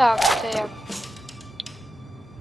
Так, це.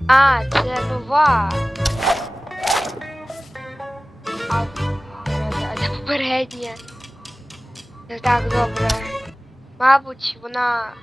А, це нова. А, а це попередня. Так добре. Мабуть, вона.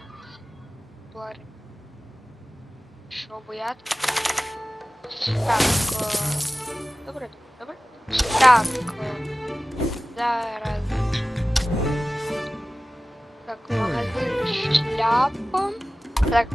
Що бояти? Так. О... Добре, добре. Так. О... Зараз. Так, магазин шляпа. Так,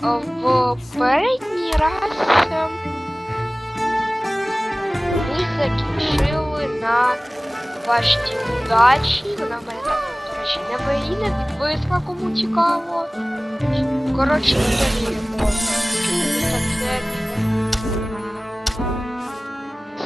в передній раз ем, ми закінчили на вашій удачі. Вона в мене так, до речі, не аварійна, підписка, кому цікаво. Коротше, перевіримо. Це...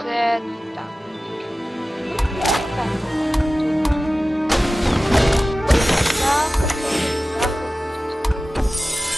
Це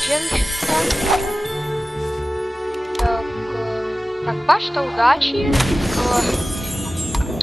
Женщина. Так, э, так, башта удачи. Э,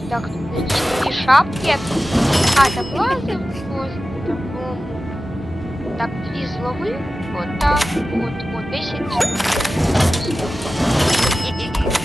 Так, такие шапки. А, это плазы. Вот. Так, две зловы. Вот так. Вот, вот, 10.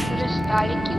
Кристаллики.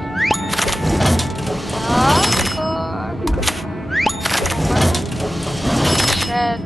Так. э, Ще...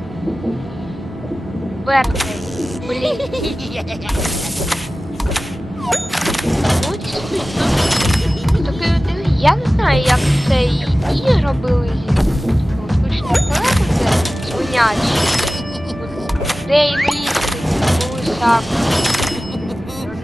Блін. Я не знаю, як це і робили зі свинячі. Де і влізти, були сам.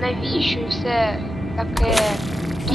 Навіщо і все таке.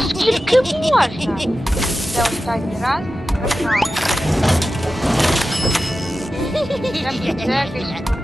Скільки можна? Це останній раз це купляти.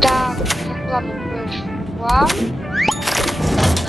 Так, рекламу пройшла.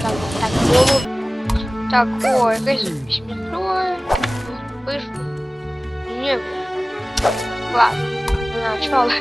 Так, так, голову. Так, о, якесь смішно. Пишу. Ні. Клас. Не знаю, що, але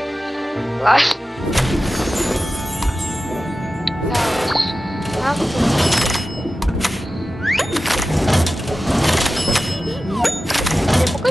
клас. Так, нам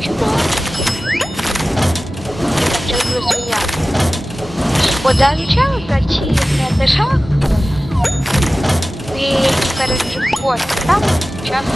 Не. Так, я люблю свиня. От зазвичай на ці етажах ти перед джекпотом там часто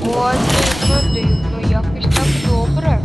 От, ну дивно, якось так добре.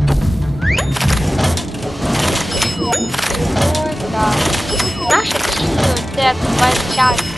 Ось так. Наша ціль це 20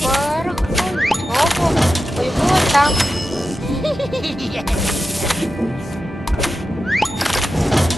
поверху, того, його там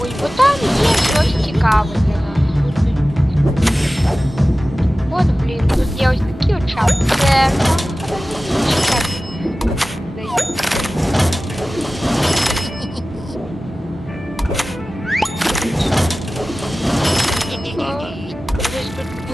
Ой, бо там є щось цікаве для нас. От, блін, тут є ось такі от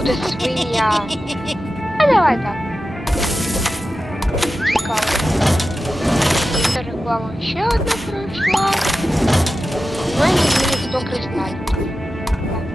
Шапки. Це так. Десь тут буде свиня. А давай так. Цікаво. Це реклама ще одна пройшла. У мене мені 100 кристалів. Так,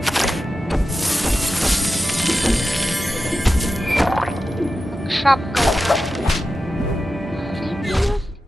шапка.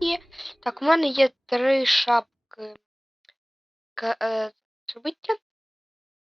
Є. Так, у мене є три шапки. К, е, зробиття.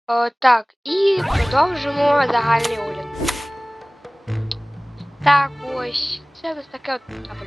О, так, і продовжимо загальний огляд. Так, ось. Це ось таке от табель.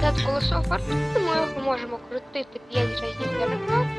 Це от колесо фортуни, ми його можемо крутити 5 разів для рекламу.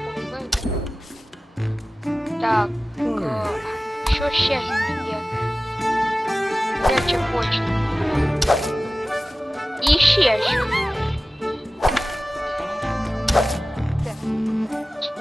Так, о, що ще є? Гаряча почта. І ще що.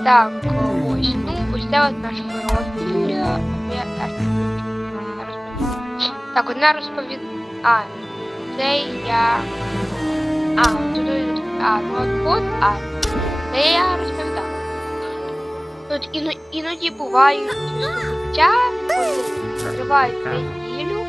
Так, ось, ну, ось це от наш профіль. Я- я- я. Так, одна розповід... А, це я... А, тут, а, ну от, а, це я розповідав. Тут іно, іноді бувають здобуття, коли тривають неділю,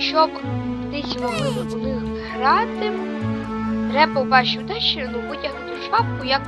щоб десь могли них грати. Треба у вашій удачі ну, витягнути шапку як.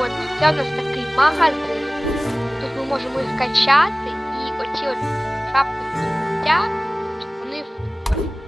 От, це у нас такий магазин. Тут ми можемо їх качати і оці от шапки життя, вони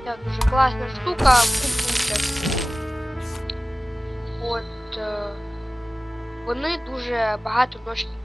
це дуже класна штука, купуйте. От е, вони дуже багато ночної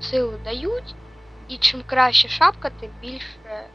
сили дають, і чим краще шапка, тим більше.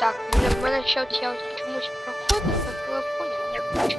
Так, в мене ще от я ось чомусь проходить на телефоні. Я хочу.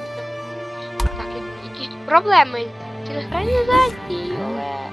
Проблеми з синхронізацією, але.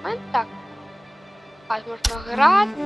в мене так. А можна грати.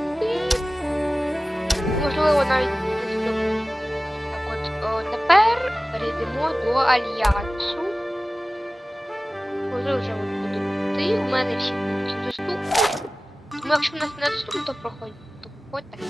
Можливо, навіть. Так от, о, тепер перейдемо до альянсу. Можливо, вже от буду йти. У мене всі доступні. Тому якщо в нас не доступно, то проходь. То проходь так.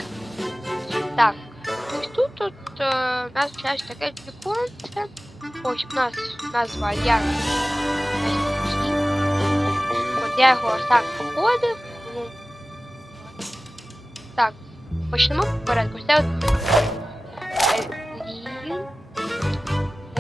Так, ось тут тут у нас час таке віконце. Ось у нас назва альянсу. От я його сам проходив. Ну, так, почнемо по порядку. Це от е.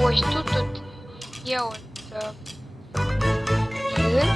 Ось тут тут є от е, він.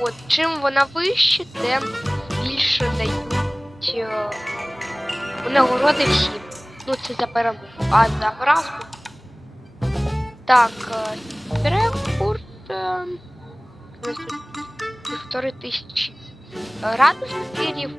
От чим вона вище, тим більше дають е, нагороди всім. Ну це за перемогу. А за графу. Так, е, рекорд. е, півтори тисячі е, радужних пірів.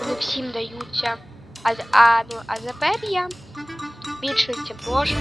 Вони всім даються. А, а, ну, а за пер'я більшості брошки.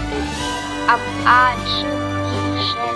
А, а більше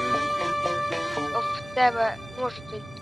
в тебе може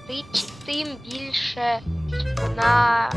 йти, тим більше вона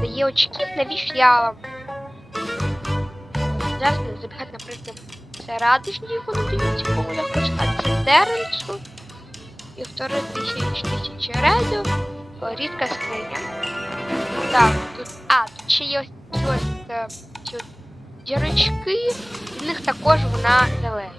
дає очків, навіщо я зараз не забігати, наприклад, це радужні вони дають, кому я а це Деренсу. Півтори тисячі тисячі разів. О, Рідка скриня. Так, тут. А, тут ще є ось ось е, ці дірочки, в них також вона зелена.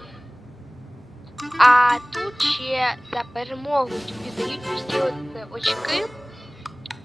А тут ще за перемогу тобі дають всі от е, очки.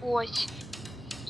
Ось.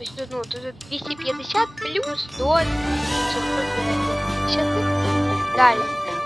То тут, ну, тут 250 плюс до 750. Далі.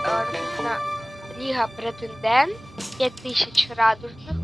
Орна Лига претендент. 5000 радужных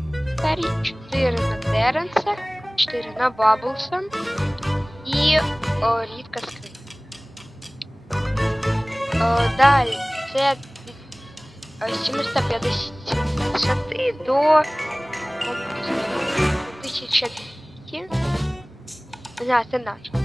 парі, 4 на Теренса, 4 на Баблса и э, о, рідка скринька. Э, Далі це э, 750 до 1000 за заначку.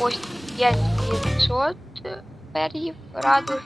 Ось 5500 пер'їв радуг.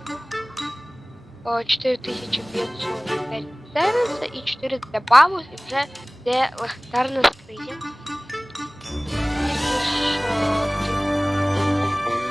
4500 пер'їв сервіса і 4 для бабус і вже де легендарна скриня.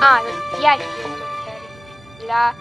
А, 5 для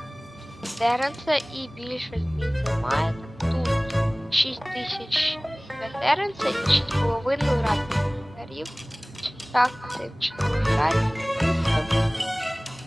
Теренса і більше змін немає. Тут 6000 для Теренса і 6,5 градусів. Так, це чотири шарики.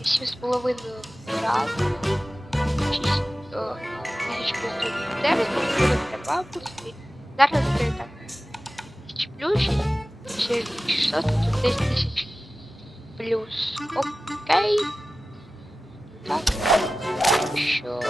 Сім з половиною разів. Шість о, тисяч плюс дев'ять, чотири для бабуси. Зараз три так. Тисяч плюс шість, шістсот, тут десь тисяч плюс. Окей. Так. Що?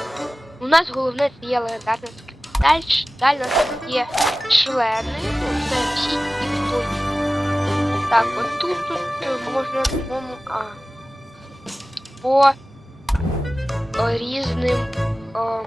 У нас головне це є легендарна скрипка. Далі, далі у нас є члени. Це всі так, от тут, тут е, можна по-моєму, а, по о, різним о,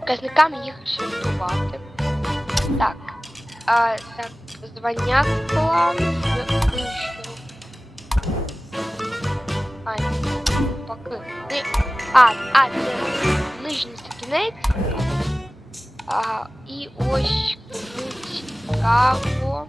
показникам їх сортувати. Так. А, так, звання клану вищого. А, поки. А, а, це нижній кінець. А, і ось кому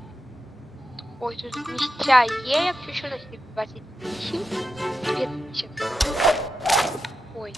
цікаво. Ось тут місця є, якщо що, на слід 28, 50. Ой.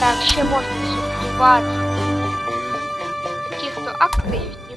Так, ще можна сортувати такі, хто активні.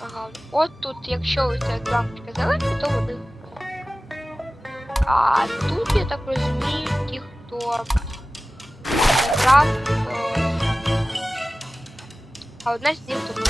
Ага, от тут, якщо ось ця лампочка зелена, то вони. А тут, я так розумію, ті, хто грав. а одна з них тут.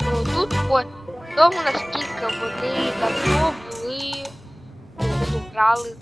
Ну тут по тому, наскільки вони давно були, ну, вони грали,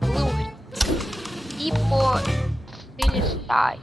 були у грі. і по стилі стаї.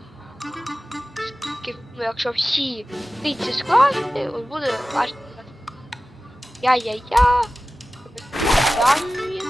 Ну, якщо всі птиці скласти, от буде важко. Я-я-я. Дані.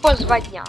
По званням.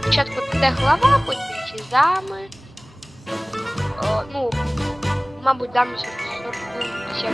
Спочатку це глава, потім ці зами. О, ну, мабуть, зами сортуються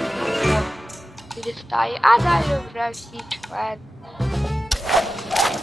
по лістає, а далі вже всі члени.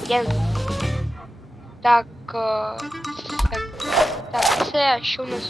Я... Так, е, так, так, це що у нас?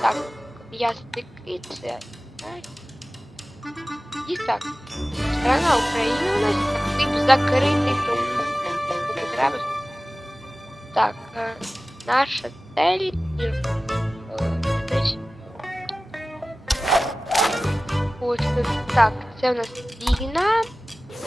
Так, я стики, це. Знаєш. І так. Страна України у нас тип закритий, тому. Так, е, наша цель. е. Ось так, це у нас війна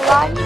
в.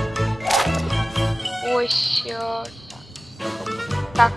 Ось е, так. Так,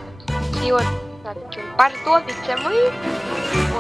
ці от на ми.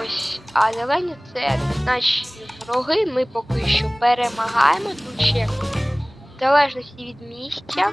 Ось, а зелені це наші вороги. Ми поки що перемагаємо. Тут ще в залежності від місця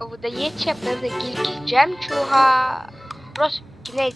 видається певна кількість жемчуга. Просто кінець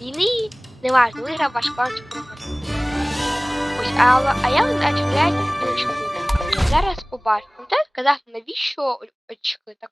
війни, неважно, виграв ваш клан. Ось, а, а я начинаю очки. Зараз побачимо. Ти сказав, навіщо очки так?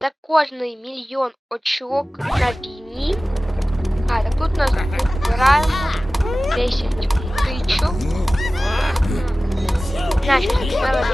За кожний мільйон очок на війні. А, так тут нас збираємо 10 тичок. Значить, смело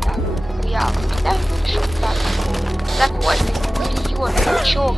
Так, я так, так. За кожний мільйон очок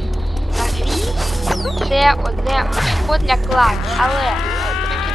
на це одне очко для клану. Але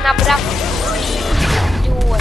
набрав мільйон.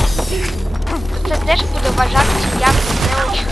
Це теж буде вважатися як одне очко.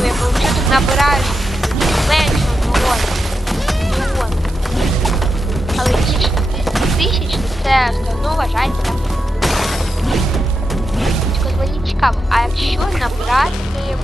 Бо якщо ти набираєш мільйон, але більше тисяч, то це одно вважається як Тільки мені цікаво, а якщо набрати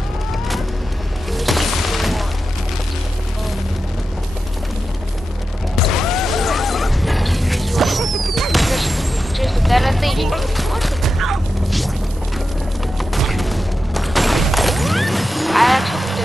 чисто теоретично А якщо буде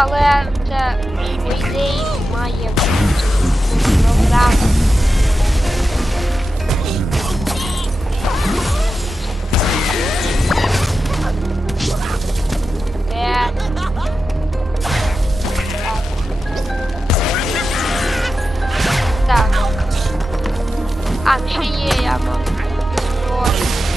але це по ідеї має бути програма.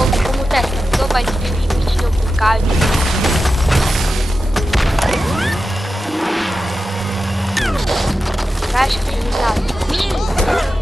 Ладно, кому, кому теж не подобається, що їх постійно пускають. Краще організація.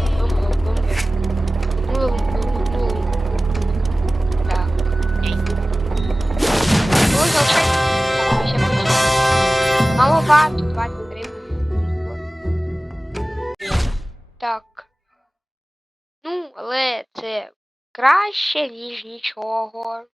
Краще, ніж нічого.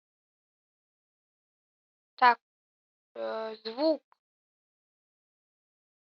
Так, е, звук.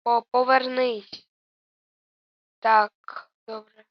По- Повернись. Так, добре.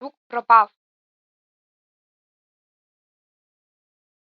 Звук пропав.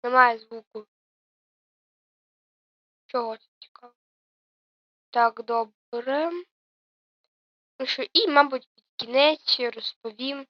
Немає звуку. Чого це цікаво? Так, добре. Ну що, і, мабуть, під кінець розповім,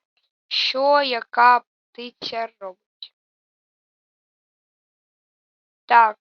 що яка птиця робить. Так.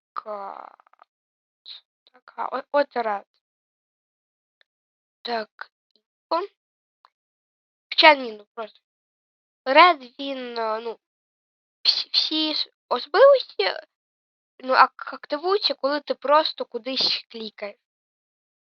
Так, от раз. Так. Хоча ні, ну просто. Ред він, ну, всі, особливості ну, ак- активуються, коли ти просто кудись клікаєш.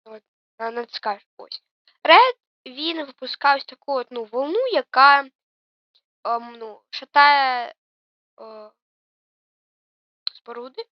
От, на- натискаєш ось. Ред він випускає ось таку от, ну, волну, яка ем, ну, шатає е, споруди.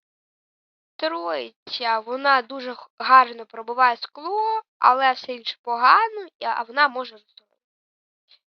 Троїця, вона дуже гарно пробиває скло, але все інше погано, а вона може розтворити.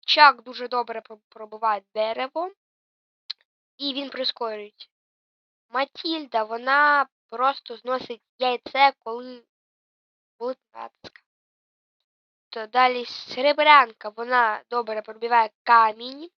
Чак дуже добре пробиває дерево, і він прискорюється. Матільда, вона просто зносить яйце, коли, натискаєш. То далі серебрянка, вона добре пробиває камінь.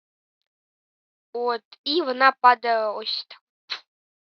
От, і вона падає ось так.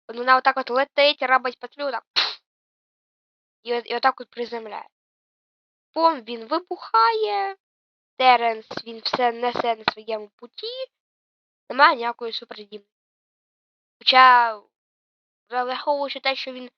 Вона отак от летить, робить петлю, так. І, і отак от приземляє. Пом він вибухає. Теренс він все несе на своєму путі. Немає ніякої супердімності. Хоча, враховуючи те, що він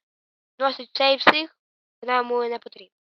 носить все і всіх, вона йому не потрібна.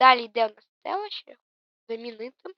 Далі йде у нас селище. Замінити.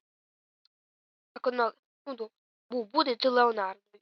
Так воно, ну, добре. Бу- буде ти Леонардо.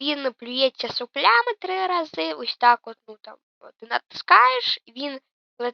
Він плюється соплями три рази, ось так от, ну там, ти натискаєш, він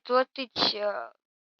летить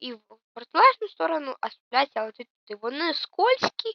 і в протилежну сторону, а сопляться летить туди. Вони скользкі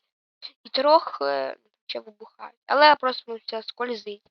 і трохи ну, ще вибухають. Але просто ну, це скользить.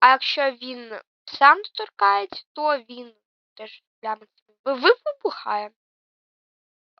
А якщо він сам доторкається, то він теж плями ви- ви- вибухає.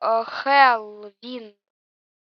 Е, Хел він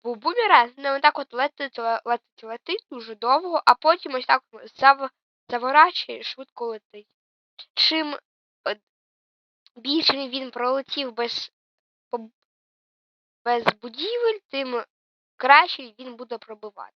був бумеранг, ну так от летить, летить, летить дуже довго, а потім ось так зав, заворачує і швидко летить. Чим е, більше він пролетів без, без будівель, тим краще він буде пробивати.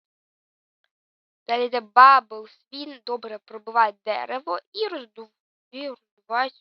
Далі йде Баблс, він добре пробиває дерево і роздуває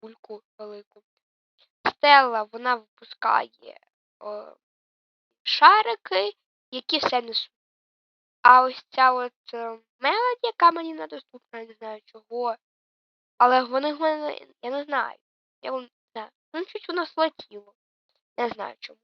кульку велику. Стелла, вона випускає шарики, які все несуть. А ось ця от е, мелодія, яка мені недоступна, я не знаю чого. Але вони в мене, я не знаю. Я вон- не знаю. Ну, чуть воно слетіло. Не знаю чому.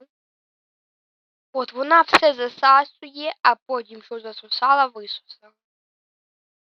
От вона все засасує, а потім, що засосала, висосала.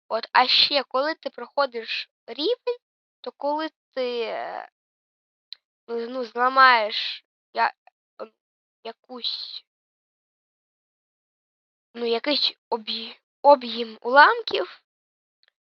От, а ще, коли ти проходиш рівень, то коли ти е, ну, зламаєш якусь ну, якийсь об'єм уламків,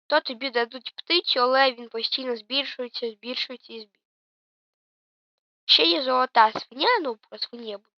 то тобі дадуть птицю, але він постійно збільшується, збільшується і збільшується. Ще є золота свиня, ну про свині я буду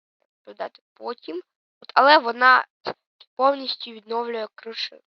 додати потім. От, але вона повністю відновлює круши.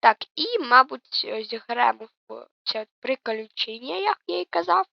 Так, і, мабуть, зіграємо в це приключення, як я і казав.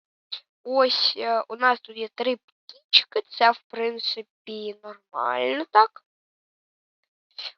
Ось е, у нас тут є три птічки, це, в принципі, нормально так.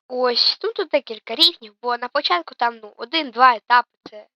Ось, тут декілька рівнів, бо на початку там ну, один-два етапи це.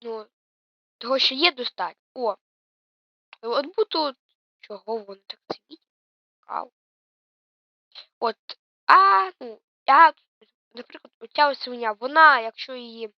Ну, того, що є достатньо. О. От буду. Чого воно так світить? Цікаво. От. А, ну, я, наприклад, оця ось свиня, вона, якщо її.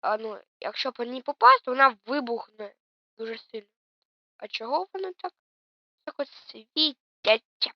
А, ну, якщо по ній попасти, вона вибухне дуже сильно. А чого воно так? Так от світяться.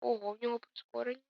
Ого, в нього прискорення.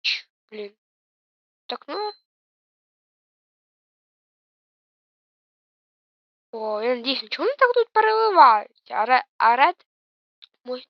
Ч, блін. Так, ну. О, я дійсно, чому вони так тут переливаються? А, ре, а ред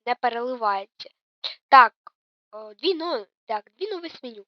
не переливається. Так, о, дві ну, так, дві нові свиню.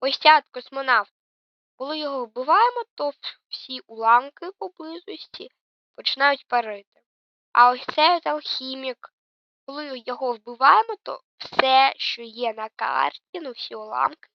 Ось ця космонавт. Коли його вбиваємо, то всі уламки поблизості починають парити. А ось цей от алхімік, коли його вбиваємо, то все, що є на карті, ну всі уламки,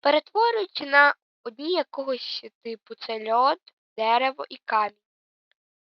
перетворюються на одні якогось типу це льод, дерево і камінь.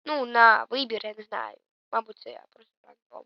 Ну, на вибір, я не знаю. Мабуть, це я просто рандом.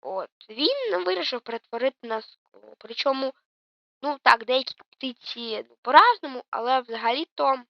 От. Він вирішив перетворити на скло. Причому, ну так, деякі птиці ну, по-разному, але взагалі-то.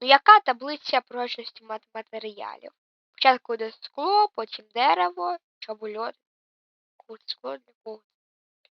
Ну, яка таблиця прочності матеріалів? Спочатку йде скло, потім дерево, щоб льод. Скло для кого?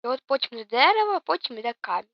І от потім йде дерево, потім йде камінь.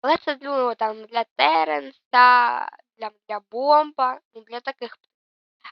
Але це ну, там для Теренса, для, для бомба, ну, для таких птиць.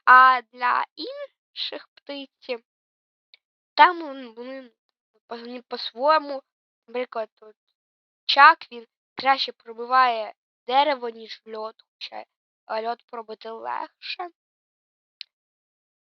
А для інших птиць, там ну, вони вони по-своєму, наприклад, от, чак він краще пробиває дерево, ніж льод, хоча а льод пробити легше.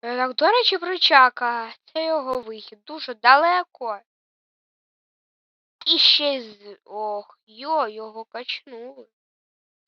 Так, до речі, про чака. Це його вихід. Дуже далеко. І ще з. Ох, йо, його качнули.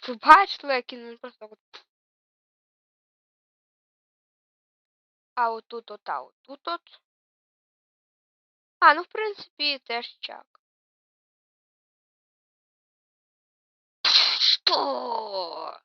Ви бачили, як він просто от. А отут от, а отут от. А, ну в принципі, теж чак. Що?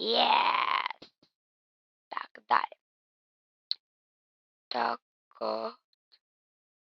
Єс. Так, далі. Так. е,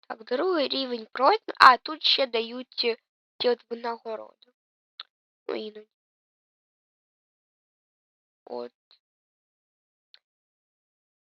Так, другий рівень пройдено. А, тут ще дають ті от винагороди. Ну, іноді. От.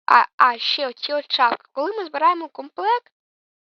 А, а, ще оці от шапки. Коли ми збираємо комплект,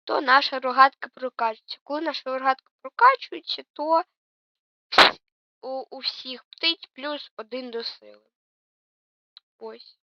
то наша рогатка прокачується. Коли наша рогатка прокачується, то у, у всіх птиць плюс один до сили. Ось.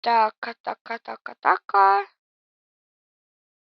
Так, атака, атака, атака.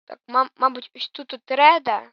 Так, мам, мабуть, ось тут от реда.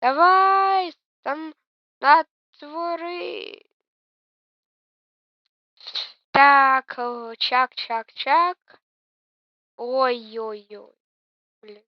Давай, там натвори. Так, чак, чак, чак. Ой-ой-ой. Блін.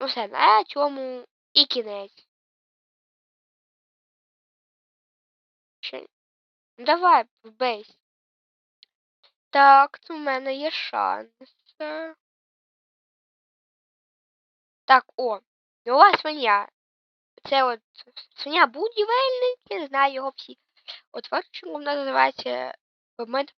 Ну все, на цьому і кінець. Давай, вбейся. Так, у мене є шанс. Так, о, нова свиня. Це от свиня будівельник, я знаю його всі. От бачу, чому вона називається мене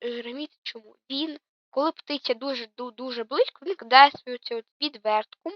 гриміти чому. Він, коли птиця дуже ду- дуже близько, він кидає свою цю відвертку,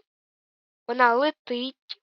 вона летить,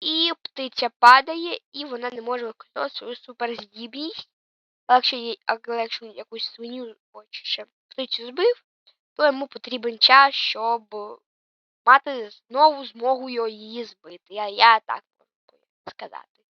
і птиця падає, і вона не може використовувати свою суперздібність. Але якщо, їй- якщо якусь свиню ще птицю збив, то йому потрібен час, щоб мати знову змогу її збити. Я, я так можу сказати.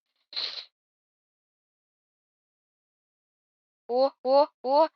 О, о, о,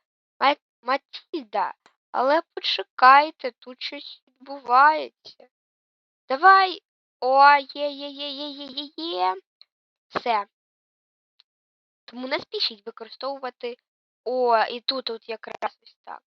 Матільда, але почекайте, тут щось відбувається. Давай. О, є, є, є, є, є, є, є. Все. Тому не спішіть використовувати. О, і тут от якраз ось так.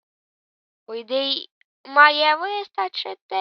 По ідеї, має вистачити.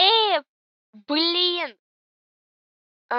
Е, блін. А,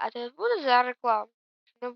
а це буде за рекламу? Чи?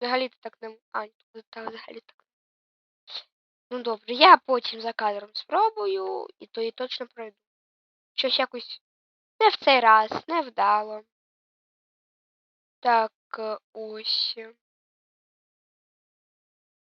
Взагалі-то так не... А, так взагалі так. Ну добре, я потім за кадром спробую, і то і точно пройду. Щось якось не в цей раз, не вдало. Так, е, ось.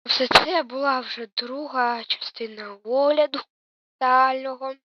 Все це була вже друга частина огляду дальнього.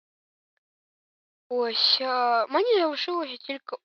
Ось. е, Мені залишилося тільки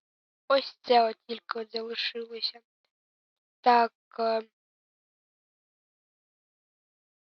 ось це от тільки от залишилося. Так. е,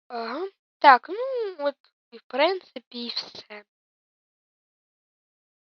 Ага. Так, ну от, і в принципі, і все.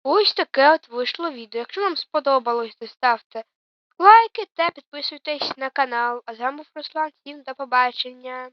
Ось таке от вийшло відео. Якщо вам сподобалось, то ставте лайки та підписуйтесь на канал. А з вами Руслан. Всім до побачення.